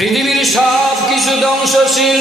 পৃথিবীর সব কিছু ধ্বংসশীল,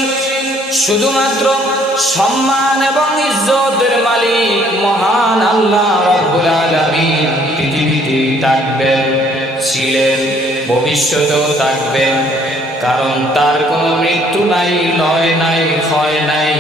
শুধুমাত্র সম্মান এবং ইজ্জতের মালিক মহান আল্লাহ রব্বুল আলামিন পৃথিবীতে থাকবেন, ছিলেন, ভবিষ্যতেও থাকবেন, কারণ তার কোনো মৃত্যু নাই, লয় নাই, ক্ষয় নাই।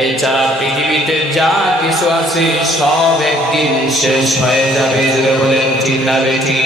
এছাড়া পৃথিবীতে যা কিছু আছে সব একদিন শেষ হয়ে যাবে বলেন, ঠিক না বেঠি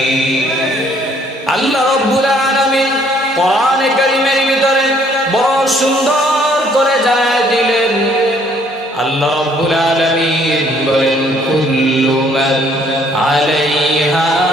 আল্লাহ রব্বুল সুন্দর করে জানায় দিলেন। আল্লাহ রব্বুল বলেন আলাইহা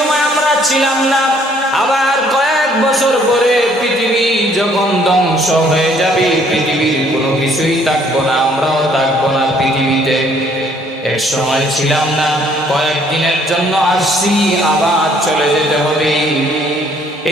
সময় আমরা ছিলাম না। আবার কয়েক বছর পরে পৃথিবী যখন ধ্বংস হয়ে যাবে, পৃথিবীর কোনো কিছুই থাকব না, আমরাও থাকব না পৃথিবীতে। এক সময় ছিলাম না কয়েকদিনের জন্য আসছি, আবার চলে যেতে হবে।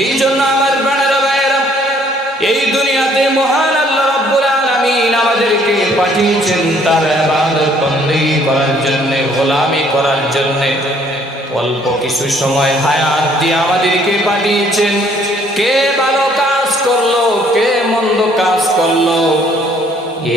এই জন্য আমার প্রাণের ভাইয়েরা, এই দুনিয়াতে মহান আল্লাহ রব্বুল আলামিন আমাদেরকে পাঠিয়েছেন তার আবাদত বন্দী করার জন্য, গোলামি করার জন্য। অল্প কিছু সময় হায়াত দিয়ে আমাদেরকে পাঠিয়েছেন। কে ভালো কাজ করল, কে মন্দ কাজ করল,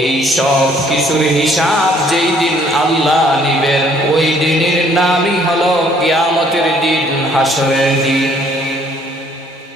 এই সব কিছুর হিসাব যেই দিন আল্লাহ নিবেন, ওই দিনের নামই হলো কিয়ামতের দিন, হাসরের দিন।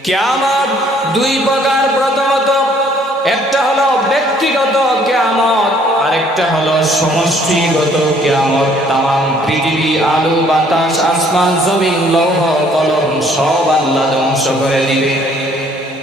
কিয়ামত দুই প্রকার, প্রথমত একটা ব্যক্তিগত কিয়ামত আরেকটা হলো সমষ্টিগত কিয়ামত তাম পৃথিবী আলু বাতাস আসমান জমিন লৌহ কলম সব আল্লাহ ধ্বংস করে দিবে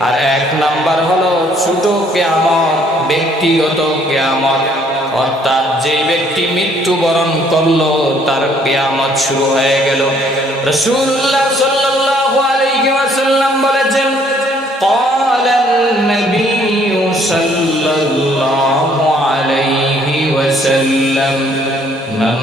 আর এক নাম্বার হলো ছোট কেয়ামত ব্যক্তিগত কেয়ামত অর্থাৎ যে ব্যক্তি মৃত্যুবরণ করলো তার কেয়ামত শুরু হয়ে গেল রসুল্লাহ সাল্লাল্লাহু আলাইহি ওয়াসাল্লাম বলেছেন قال النبي صلى الله عليه وسلم من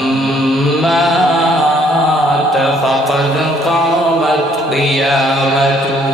مات فقد قامت قيامته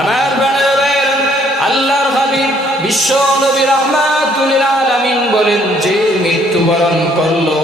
আমার বানার ভাইয়েরা, আল্লাহর হাবিব বিশ্ব নবী রহমাতুল আলামিন বলেন যে মৃত্যুবরণ করলো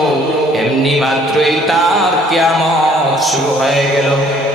এমনি মাত্রই তার কিয়ামত শুরু হয়ে গেল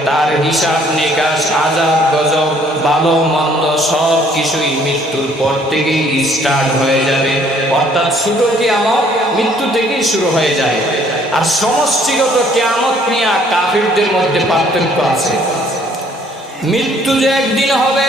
তার হিসাব নিকাশ আজাব গজব ভালো মন্দ সব কিছুই মৃত্যুর পর থেকেই স্টার্ট হয়ে যাবে। অর্থাৎ ছোট কিয়ামত মৃত্যু থেকেই শুরু হয়ে যায়। আর সমষ্টিগত কিয়ামত নিয়ে কাফিরদের মধ্যে পার্থক্য আছে। মৃত্যু যে একদিন হবে,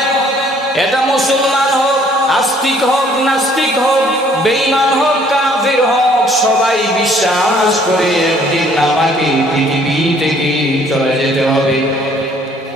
এটা মুসলমান হোক, আস্তিক হোক, নাস্তিক হোক, বেঈমান হোক, কাফির হোক, সবাই বিশ্বাস করে একদিন আমাকে পৃথিবী থেকে চলে যেতে হবে।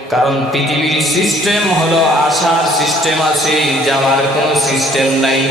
কারণ পৃথিবীর সিস্টেম হলো আসার সিস্টেম আছে, যাওয়ার কোনো সিস্টেম নাই।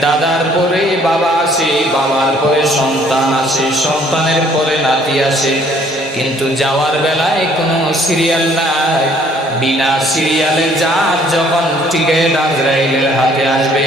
দাদার পরে বাবা আসে, বাবার পরে সন্তান আসে, সন্তানের পরে নাতি আসে। কিন্তু যাওয়ার বেলায় কোনো সিরিয়াল নাই। বিনা সিরিয়ালে যার যখন টিকিট আজরাইলের হাতে আসবে,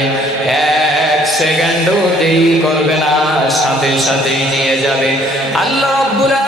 এক সেকেন্ডও দেরি করবে না, সাথে সাথেই নিয়ে যাবে। আল্লাহ রাব্বুল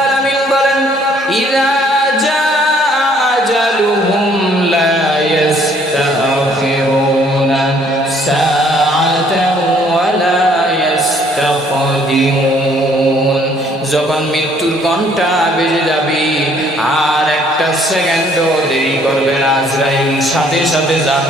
একটা সেকেন্ডও দেরি করবে না, আজরাইল সাথে সাথে যান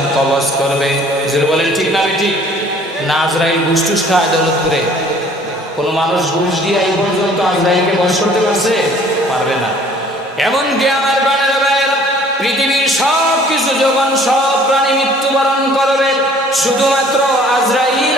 করবে। বলেন, ঠিক না ঠিক না, আজরাইল খায় দৌলতপুরে। কোন মানুষ ঘুষ দিয়ে এই পর্যন্ত আজরাইলকে বয়স করতে পারছে? পারবে না। আমার পৃথিবীর সব কিছু যখন সব প্রাণী মৃত্যুবরণ করবে। শুধুমাত্র আজরাইল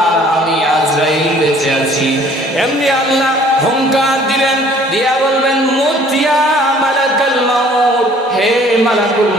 এমনি আল্লাহ হুঙ্কার দিলেন, দিয়া বলবেন, মুতিয়া হে মালাকুল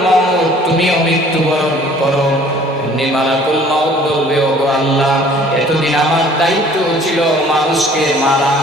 তুমিও মৃত্যুবরণ করো। এমনি আল্লাহ, এতদিন আমার দায়িত্ব ছিল মানুষকে মারা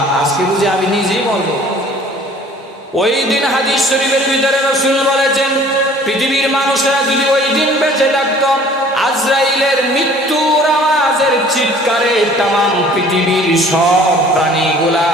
আমি ওই দিন ভিতরে বলেছেন, পৃথিবীর মানুষেরা যদি ওই দিন বেঁচে থাকত আজরাইলের মৃত্যুর আওয়াজের চিৎকারে তাম পৃথিবীর সব প্রাণীগুলা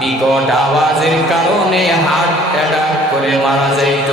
বিকট আওয়াজের কারণে হার্ট অ্যাটাক করে মারা যাইত।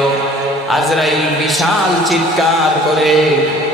আজরাইল বিশাল চিৎকার করে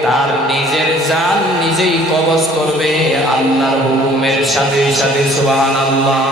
তার নিজের জান নিজেই কবজ করবে আল্লাহর হুকুমের সাথে সাথে, সুবহানাল্লাহ।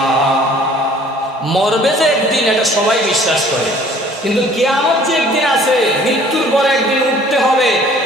মরবে যে একদিন, এটা সবাই বিশ্বাস করে। কিন্তু কিয়ামত যে একদিন আছে, মৃত্যুর পর একদিন উঠতে হবে।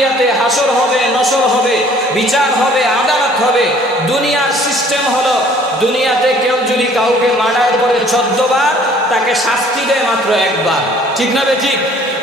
কিমরিয়াতে হাসর হবে, নসর হবে, বিচার হবে, আদালত হবে। দুনিয়ার সিস্টেম হলো, দুনিয়াতে কেউ যদি কাউকে মার্ডার করে চোদ্দবার, তাকে শাস্তি দেয় মাত্র একবার। ঠিক না ঠিক?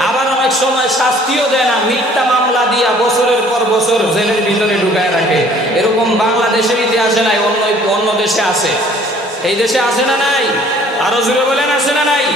আবার অনেক সময় শাস্তিও দেয় না, মিথ্যা মামলা দিয়া বছরের পর বছর জেলের ভিতরে ঢুকায় রাখে। এরকম বাংলাদেশের ইতিহাসে নাই, অন্য অন্য দেশে আছে। এই দেশে আছে না নাই? আরও জুড়ে বলেন, আছে না নাই?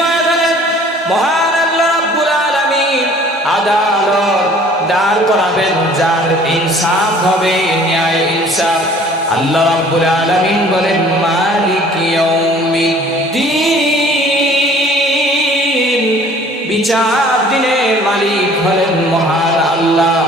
ময়দানে মহান আদালত দাঁড় করাবেন, যার ইনসাফ হবে, ন্যায় ইনসাফ। আল্লাহ রাব্বুল আলামিন বলেন, মালিক ইয়াউমিদ্দিন। বিচার দিনে মালিক হলেন মহান আল্লাহ।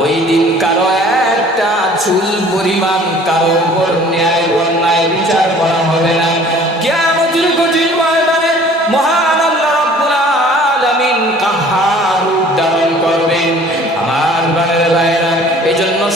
ওই দিন কারও একটা চুল পরিমাণ কারও উপর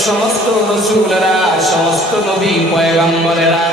সমস্ত রসুলেরা, সমস্ত নবী পয়গম্বরেরা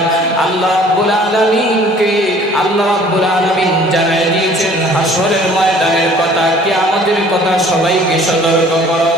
আল্লাহ রাব্বুল আলামিনকে, আল্লাহ রাব্বুল আলামিন জানাই দিয়েছেন হাসরের ময়দানের কথা, কিয়ামতের কথা সবাইকে সতর্ক করো।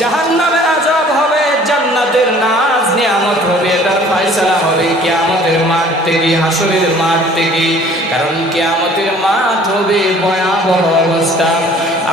জাহান্নামের আযাব হবে, জান্নাতের নাজ নিয়ামত হবে এটার ফয়সালা হবে কিয়ামতের মাঠ থেকে হাসরের মাঠ থেকে। কারণ কিয়ামতের মাঠ হবে ভয়াবহ অবস্থা।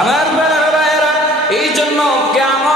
আমার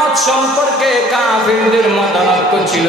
কিয়ামত সম্পর্কে কাফিরদের মতানক্য ছিল।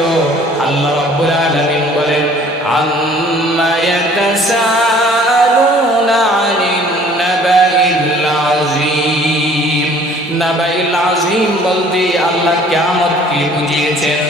আল্লাহ রাব্বুল আলামিন বলেন, আম্মা ইয়াতাসালুনা আনিন নাবাইল আযীম। নাবাইল আযীম বলতে আল্লাহ কিয়ামত কি বুঝিয়েছেন,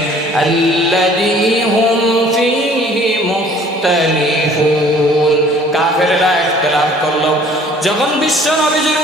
আল্লাযী হুম ফীহি মুখতালিফুন। কাফেররা ইখতিলাফ করল। যখন বিশ্ব নবীজির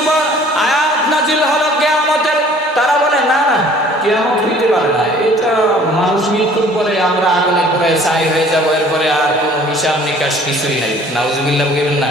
মানুষ মৃত্যুর পরে আমরা আগুনে পরে ছাই হয়ে যাব, এরপরে আর কোনো হিসাব নিকাশ কিছুই নাই। নাউজুবিল্লাহ বলবেন না।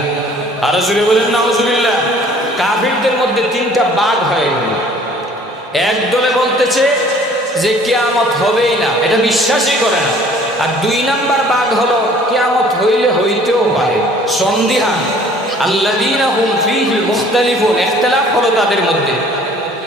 আরও জুড়ে বলেন, নাউজুবিল্লাহ। কাফিরদের মধ্যে তিনটা বাঘ হয়ে। এক দলে বলতেছে যে কিয়ামত হবেই না, এটা বিশ্বাসই করে না। আর দুই নাম্বার বাঘ হলো, কিয়ামত হইলে হইতেও পারে। সন্দিহান। ফীহি মুখতালিফুন। ইখতিলাফ হলো তাদের মধ্যে।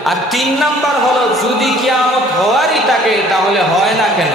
আর তিন নাম্বার হলো, যদি কিয়ামত হওয়ারই থাকে, তাহলে হয় না কেন?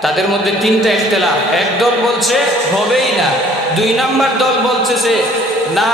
তাদের মধ্যে তিনটা ইখতিলাফ। এক দল বলছে, হবেই না। দুই নাম্বার দল বলছে যে, না,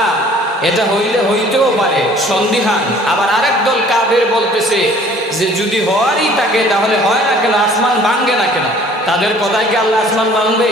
এটা হইলে, হইতেও পারে, সন্দিহান। আবার আরেক দল কাবের বলতেছে যে, যদি হওয়ারই থাকে, তাহলে হয় না কেন? আসমান ভাঙ্গে না কেন? তাদের কথায় কি আল্লাহ আসমান ভাঙবে?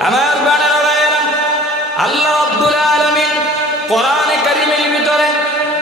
আমার আল্লাহ আব্দুল আলমিন কোরআনে ভিতরে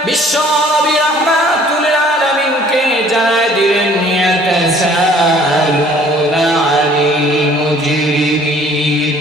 বিশ্ব নবী রাহমাতুল আলামিনকে জানায় দিলেন ইয়াতাসালুনা আনিল মুজরিমিন।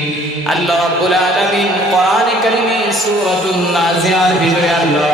আল্লাহ রাব্বুল আলামিন কোরআনে কারিমে সূরাতুন নাজিয়ার ভিতরে আল্লাহ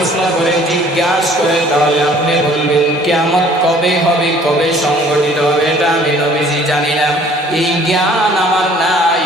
প্রশ্ন করে জিজ্ঞাসা করে তাহলে আপনি বলবেন কেমন কবে হবে? কবে সংগঠিত হবে? এটা আমি নবীজি জানি না। এই জ্ঞান আমার নাই।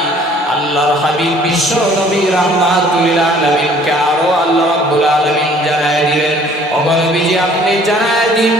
আল্লাহর হাবিব বিশ্ব নবী রহমাতুল্লাহ আলামিনকে আরও আল্লাহ রাব্বুল আলামিন জানায় দিলেন। ওগো আপনি জানায় দিন।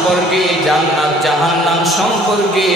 সম্পর্কে, জান্নাত জাহান্নাম সম্পর্কে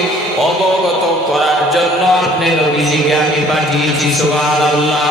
অবগত করার জন্য আপনি নবীজিকে আমি পাঠিয়েছি, সুবহানাল্লাহ।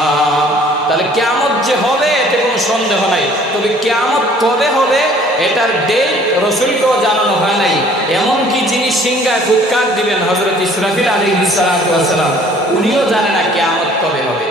তাহলে কিয়ামত যে হবে, এতে কোনো সন্দেহ নাই। তবে কিয়ামত কবে হবে, এটার ডেট রসুলকেও জানানো হয় নাই। এমন কি যিনি সিংহায় ফুৎকার দিবেন হজরত ইসরাফিল আলী সালাম, উনিও জানে না কেয়ামত কবে হবে।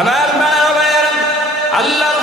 আমার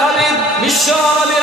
হাবিব, বিশ্ব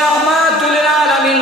রহমাতুল আলামিন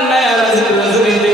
রজনীতে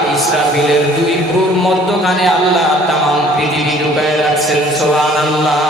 ইসরাফিলের দুই ব্রুর মধ্যখানে আল্লাহ তামাম পৃথিবী ঢুকায় রাখছেন সোহান আল্লাহ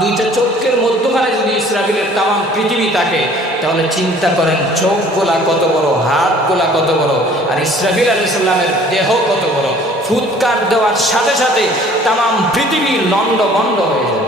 দুইটা চোখের মধ্যখানে যদি ইসরাফিলের তামাম পৃথিবী থাকে, তাহলে চিন্তা করেন চোখ গোলা কত বড় হাত গোলা কত বড়, আর ইসরাফিল আলী সাল্লামের দেহ কত বড়। ফুৎকার দেওয়ার সাথে সাথে তামাম পৃথিবী লন্ড বন্ড হয়ে যাবে।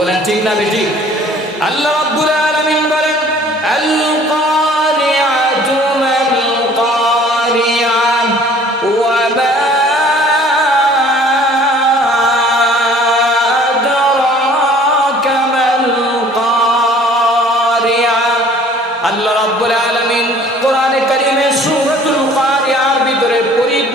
বলেন, ঠিক না বেঠিক? আল্লাহ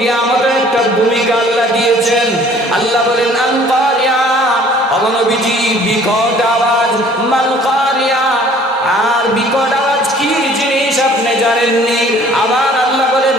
কিয়ামতের একটা ভূমিকা আল্লাহ দিয়েছেন। আল্লাহ বলেন, আল বিকট আওয়াজ। মাল কারিয়া আর বিকট আওয়াজ কি জিনিস আপনি জানেননি? আবার আল্লাহ বলেন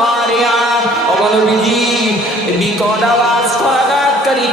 কারিয়া বিকট আওয়াজ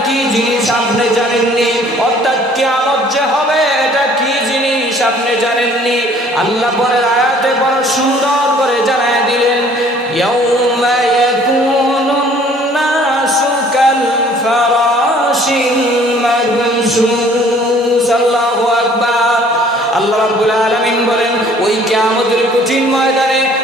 কি জিনিস জানেননি? হবে, এটা কি জিনিস আপনি জানেননি? আল্লাহ পরের আয়াতে বড় সুন্দর আল্লাহু আকবার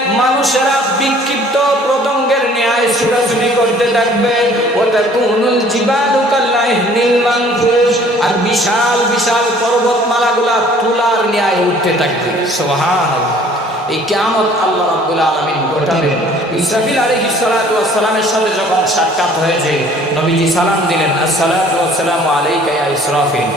মানুষেরা বিক্ষিপ্ত প্রতঙ্গের ন্যায় ছুটাছুটি করতে থাকবে। ওটা কুনুল জিবালু কাল্লাহিনিল মানফুস। আর বিশাল বিশাল পর্বতমালাগুলা তুলার ন্যায় উঠতে থাকবে। সুবহানাল্লাহ। এই কেমন আল্লাহ রাব্বুল আলামিন ঘটাবেন। ইসরাফিল আলাইহিস সালাতু ওয়াস সালামের সাথে যখন সাক্ষাৎ হয়েছে, নবীজি সালাম দিলেন, আসসালাতু ওয়াস সালামু আলাইকা ইসরাফিল।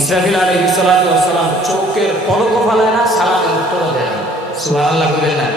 ইসরাফিল আলাইহিস সালাতু সালাম চোখের পলক ফালায় না, সালামের উত্তর দেন। সুবহানাল্লাহ বলেন না।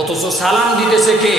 অথচ সালাম দিতেছে কে?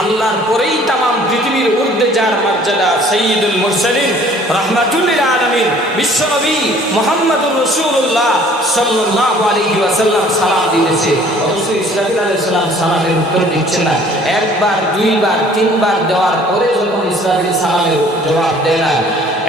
আল্লাহর পরেই তামাম পৃথিবীর ঊর্ধ্বে যার মর্যাদা সঈদুল মুরসালিন, রহমাতুল্লিল আলমিন, বিশ্বনবী মোহাম্মদুর রসুল্লাহ সাল্লাল্লাহু আলাইহি ওয়াসাল্লাম সালাম দিতেছে। অথচ ইসরাফিল আলাইহিস সালাম সালামের উত্তর দিচ্ছে না। একবার, দুইবার, তিনবার দেওয়ার পরে যখন ইসরাফিল সালামের জবাব দেয় না,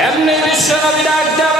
এমনি বিশ্বনবী ডাক দেয়া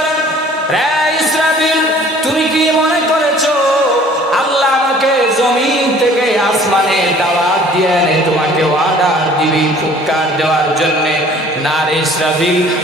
আসমানে দাওয়াত দিয়ে তোমাকে অর্ডার দিবি ফুৎকার দেওয়ার জন্য। না রে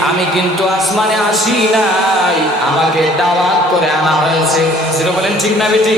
আমি কিন্তু আসমানে আসি নাই। আমাকে দাওয়াত করে আনা হয়েছে। সেটা বলেন, ঠিক না বেটি?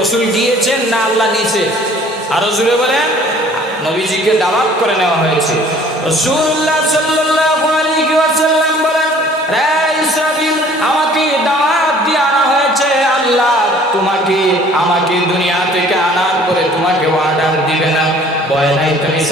রসুল গিয়েছেন না আল্লাহ নিয়েছে? আরও জুড়ে বলেন। নবীজিকে দাওয়াত করে নেওয়া হয়েছে। রসুল্লাহ সাল্লাল্লাহু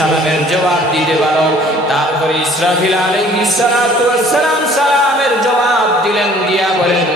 সালামের জবাব দিতে পারো। তারপরে ইসরাফিল সালাম সালামের জবাব দিলেন, দিয়া বলেন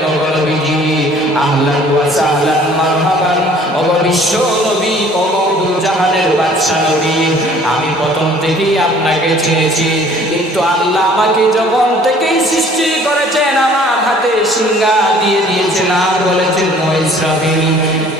আমি প্রথম থেকেই আপনাকে চিনেছি কিন্তু আল্লাহ আমাকে যখন থেকেই সৃষ্টি করেছেন, আমার হাতে সিঙ্গা দিয়ে দিয়েছেন আর বলেছেন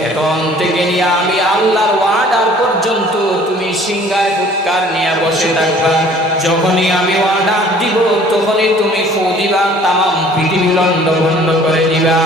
এখন থেকে নিয়ে আমি আল্লাহর বসে থাকবা। যখনই আমি অর্ডার দিব, তখনই তুমি ফু দিবা, তামাম পৃথিবী লন্ড বন্ধ করে দিবা।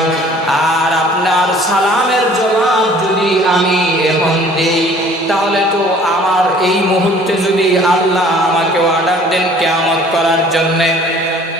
আর আপনার সালামের জবাব যদি আমি এখন দেই, তাহলে তো আমার এই মুহূর্তে যদি আল্লাহ আমাকে অর্ডার দেন কেয়ামত করার জন্যে,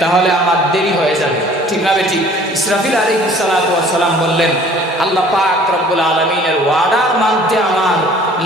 তাহলে আমার দেরি হয়ে যাবে। ঠিক না বেটি? ইসরাফিল আলী সালাম বললেন, আল্লাহ পাক রব্বুল আলমিনের ওয়ার্ডার মানতে আমার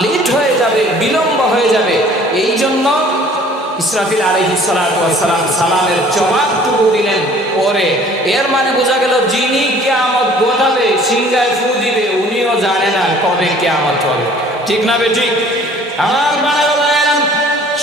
লেট হয়ে যাবে, বিলম্ব হয়ে যাবে। এই জন্য ইসরাফিল আলহি সালাম সালামের জবাবটুকু দিলেন। পরে এর মানে বোঝা গেল যিনি কেয়ামত ঘটাবে সিংহায় ফু দিবে, উনিও জানে না কবে কেয়ামত হবে। ঠিক না বে ঠিক আমার ভাইয়েরা,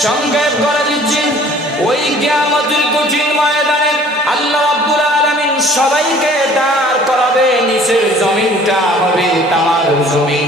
সংক্ষেপ করে দিচ্ছি। ওই কিয়ামতের কঠিন ময়দানে আল্লাহ আব্দুল আলামিন সবাইকে দাঁড় করাবে, নিচের জমিনটা হবে তামার জমিন।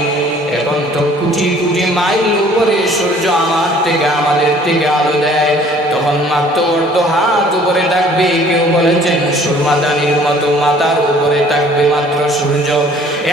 মাইল উপরে সূর্য আমার থেকে আমাদের থেকে আলো দেয়। তখন মাত্র হাত উপরে থাকবে, কেউ বলেছেন সুরমাদানির মতো মাথার উপরে থাকবে মাত্র সূর্য।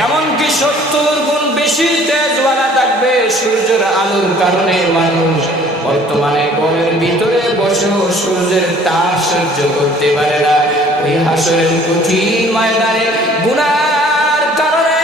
এমনকি সত্তর গুণ বেশি তেজওয়ালা থাকবে সূর্যের আলোর কারণে মানুষ। বর্তমানে ঘরের ভিতরে বসেও সূর্যের তাপ সহ্য করতে পারে না। ওই হাসরের কঠিন ময়দানে গুনার কারণে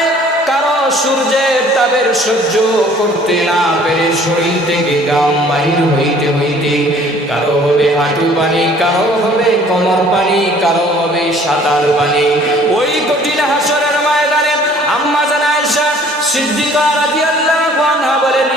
কারও সূর্যের তাপের সহ্য করতে না পেরে শরীর থেকে গাম বাহির হইতে হইতে, কারও হবে হাঁটু পানি, কারও হবে কমর পানি, কারও হবে সাঁতার পানি। ওই কঠিন হাসরের ময়দানে আম্মা জানা সিদ্ধিকার রাদিয়াল্লাহু আনহা বলেন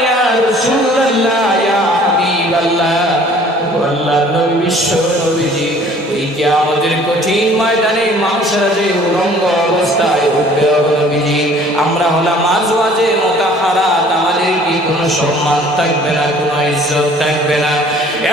আল্লাহর নবী, বিশ্ব নবীজি, ওই আমাদের কঠিন ময়দানে মানুষেরা যে উলঙ্গ অবস্থায় উঠবে নবীজি, আমরা হলাম আজওয়াজে মোতাহারাত, আমাদের কি কোনো সম্মান থাকবে না, কোনো ইজ্জত থাকবে না।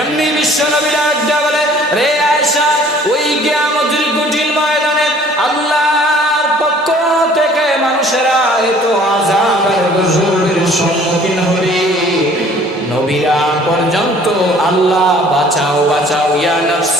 এমনি বিশ্ব নবীরা একটা বলে, রে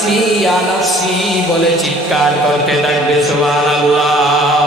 নফসি ইয়া নফসি বলে চিৎকার করতে থাকবে সুবহানাল্লাহ।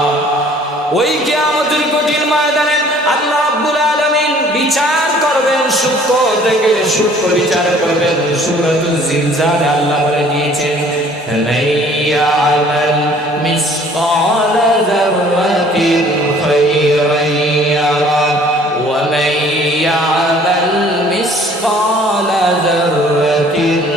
ওই কিয়ামতের কঠিন ময়দানে আল্লাহ রাব্বুল আলামিন বিচার করবেন, সূক্ষ্ম থেকে সূক্ষ্ম বিচার করবেন। সূরাতুল জিলজাল আল্লাহ বলে দিয়েছেন লাইয়ামাল মিসকাল যাররাতিন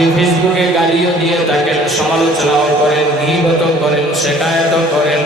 কাউকে ফেসবুকে গালিও দিয়ে থাকেন সমালোচনাও করেন, গিবত করেন শেখায়ত করেন।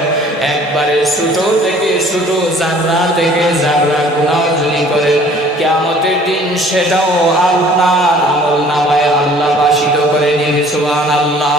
একবারে ছোট থেকে ছোট জাররা থেকে জাররা গুনাহ যদি করেন। কিয়ামতের দিন সেটাও আপনার আমল নামায় আল্লাহ বাসিত করে দিবে, সুবহানাল্লাহ।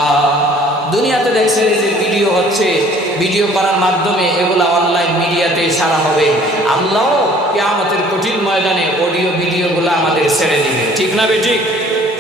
দুনিয়াতে দেখছেন যে ভিডিও হচ্ছে, ভিডিও করার মাধ্যমে এগুলা অনলাইন মিডিয়াতে সারা হবে। আল্লাহ কেয়ামতের কঠিন ময়দানে অডিও ভিডিওগুলো আমাদের ছেড়ে দিবে। ঠিক না বে ঠিক?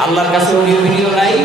আল্লাহর কাছে অডিও ভিডিও নাই।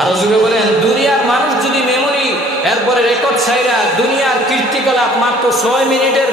আরও জুড়ে বলেন, দুনিয়ার মানুষ যদি মেমোরি এরপরে রেকর্ড সাইরা দুনিয়ার কীর্তিকলাপ মাত্র ছয় মিনিটের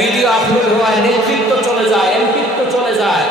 ভিডিও আপলোড হওয়ায় নেতৃত্ব চলে যায়, এমপিত্ব চলে যায়।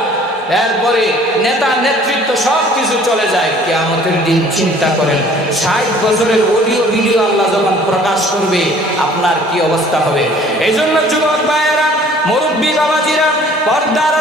এরপরে নেতা নেতৃত্ব সব কিছু চলে যায়। কেয়ামতের দিন চিন্তা করেন, ষাট বছরের অডিও ভিডিও আল্লাহ যখন প্রকাশ করবে, আপনার কি অবস্থা হবে? এই জন্য যুবক ভাইয়েরা, মুরব্বী বাবাজিরা, পর্দার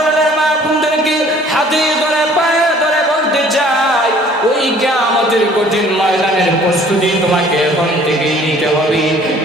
কেয়ামতের কঠিন ময়দানের প্রস্তুতি তোমাকে এখন থেকেই নিতে হবে।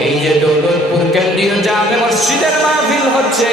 এই যে দৌলতপুর কেন্দ্রীয় জামে মসজিদের মাহফিল হচ্ছে,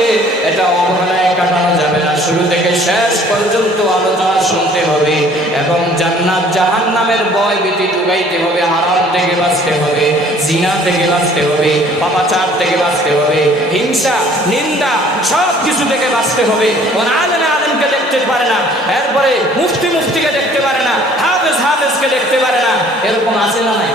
এটা অবহেলায় কাটানো যাবে না। শুরু থেকে শেষ পর্যন্ত আলোচনা শুনতে হবে এবং জান্নাত জাহান নামের বয় ভীতি ঢুকাইতে হবে, হারাম থেকে বাঁচতে হবে, জিনা থেকে বাঁচতে হবে, পাপাচার থেকে বাঁচতে হবে, হিংসা, নিন্দা সব কিছু থেকে বাঁচতে হবে। কোন আলেমে আলেমকে দেখতে পারে না। এরপরে মুফতি মুফতিকে দেখতে পারে না হাফেজ হাফেজকে দেখতে পারে না এরকম আছে না নাই?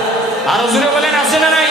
আরও জুড়ে বলেন, আছে না নাই?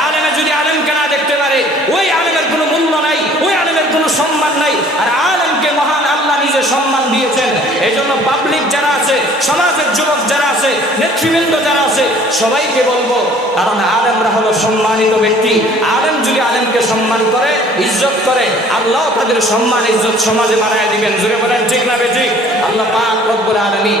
আলেমে যদি আলেমকে না দেখতে পারে, ওই আলেমের কোনো মূল্য নাই, ওই আলেমের কোনো সম্মান নাই, আর আলেমকে মহান আল্লাহ নিজে সম্মান দিয়েছেন। এই জন্য পাবলিক যারা আছে, সমাজের যুবক যারা আছে, নেতৃবৃন্দ যারা আছে, সবাইকে বলব, কারণ আলেমরা হলো সম্মানিত ব্যক্তি। আলেম যদি আলেমকে সম্মান করে, ইজ্জত করে, আল্লাহ তাদের সম্মান, ইজ্জত সমাজে বাড়ায় দিবেন। জুড়ে বলেন, ঠিক না ঠিক? আল্লাহ পাক রব্বুল আলামিন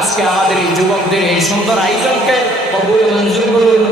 আজকে আমাদের এই যুবকদের এই সুন্দর আয়োজনকে কবুল মঞ্জুর করুন।